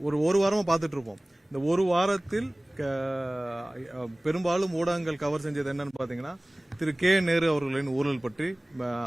ஒரு ஒரு வாரமா பார்த்துட்டு இருப்போம். இந்த ஒரு வாரத்தில் பெரும்பாலும் ஊடகங்கள் கவர் செஞ்சது என்னன்னு பாத்தீங்கன்னா திரு கே நேரு அவர்களின் ஊழல் பற்றி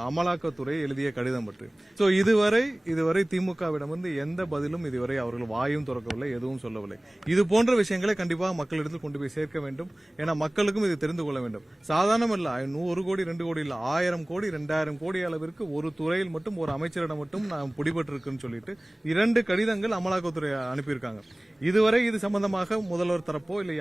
அமலாக்கத்துறை எழுதிய கடிதம் பற்றி. சோ இதுவரை இதுவரை திமுகவிடமிருந்து எந்த பதிலும் இதுவரை அவர்கள் வாயும் திறக்கவில்லை எதுவும் சொல்லவில்லை. இது போன்ற விஷயங்களை கண்டிப்பாக மக்களிடத்தில் கொண்டு போய் சேர்க்க வேண்டும். ஏன்னா மக்களுக்கும் இது தெரிந்து கொள்ள வேண்டும். சாதாரணம் இல்ல நூறு ஒரு கோடி ரெண்டு கோடி இல்ல ஆயிரம் கோடி ரெண்டாயிரம் கோடி அளவிற்கு ஒரு துறையில் மட்டும் ஒரு அமைச்சரிடம் மட்டும் நான் பிடிபட்டிருக்குன்னு சொல்லிட்டு இரண்டு கடிதங்கள் அமலாக்கத்துறை அனுப்பியிருக்காங்க. இதுவரை இது சம்பந்தமாக முதல்வர் தரப்போ இல்ல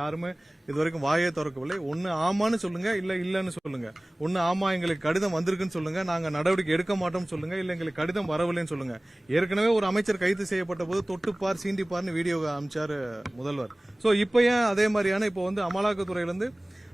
யாருமே இதுவரைக்கும் வாயே திறக்கவில்லை. ஒன்னு ஆமான்னு சொல்லுங்க இல்ல இல்லன்னு சொல்லுங்க. ஒன்னு ஆமா எங்களுக்கு கடிதம் வந்திருக்குன்னு சொல்லுங்க. நாங்க நடவடிக்கை எடுக்க மாட்டோம்னு சொல்லுங்க இல்ல எங்களுக்கு கடிதம் வரவில்லைன்னு சொல்லுங்க. ஏற்கனவே ஒரு அமைச்சர் கைது செய்யப்பட்ட போது தொட்டுப்பார் சீண்டிப்பார்னு வீடியோ அமைச்சார் முதல்வர். சோ இப்ப ஏன் அதே மாதிரியான இப்போ வந்து அமலாக்கத்துறையில இருந்து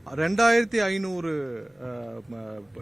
ரெண்டாயிரத்தி ஐநூறு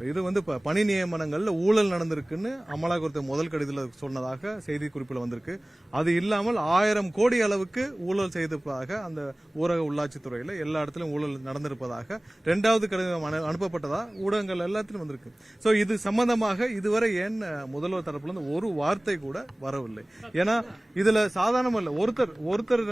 இது வந்து ப- பணி நியமனங்களில் ஊழல் நடந்திருக்குன்னு அமலாக்கத்துறை முதல் கடிதத்தில் சொன்னதாக செய்தி குறிப்பில் வந்திருக்கு. அது இல்லாமல் ஆயிரம் கோடி அளவுக்கு ஊழல் செய்ததாக அந்த ஊரக உள்ளாட்சித்துறையில் எல்லா இடத்துலையும் ஊழல் நடந்திருப்பதாக ரெண்டாவது கடிதம் அனுப்பப்பட்டதா? ஊடகங்கள் எல்லாத்திலும் வந்திருக்கு. ஸோ இது சம்பந்தமாக இதுவரை ஏன் முதல்வர் தரப்புலேருந்து ஒரு வார்த்தை கூட வரவில்லை. ஏன்னா இதில் சாதாரணம் இல்லை. ஒருத்தர் ஒருத்தர்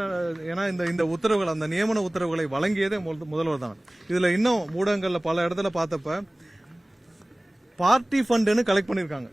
ஏன்னா இந்த இந்த உத்தரவுகள் அந்த நியமன உத்தரவுகளை வழங்கியதே முதல்- முதல்வர் தான். இதுல இன்னும் ஊடகங்கள்ல பல இடத்துல பார்த்தப்ப பார்ட்டி ஃபண்டுன்னு கலெக்ட் பண்ணிருக்காங்க.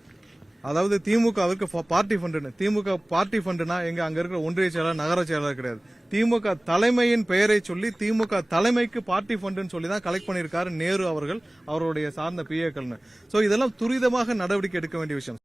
அதாவது திமுகவுக்கு பார்ட்டி ஃபண்டுன்னு. திமுக பார்ட்டி ஃபண்டுனா எங்க அங்க இருக்கிற ஒன்றிய செயலாளர் நகர செயலாளர் கிடையாது. திமுக தலைமையின் பெயரை சொல்லி திமுக தலைமைக்கு பார்ட்டி ஃபண்டுன்னு சொல்லி தான் கலெக்ட் பண்ணியிருக்காரு நேரு அவர்கள் அவருடைய சார்ந்த பிஏக்கள்னு சோ இதெல்லாம் துரிதமாக நடவடிக்கை எடுக்க வேண்டிய விஷயம்.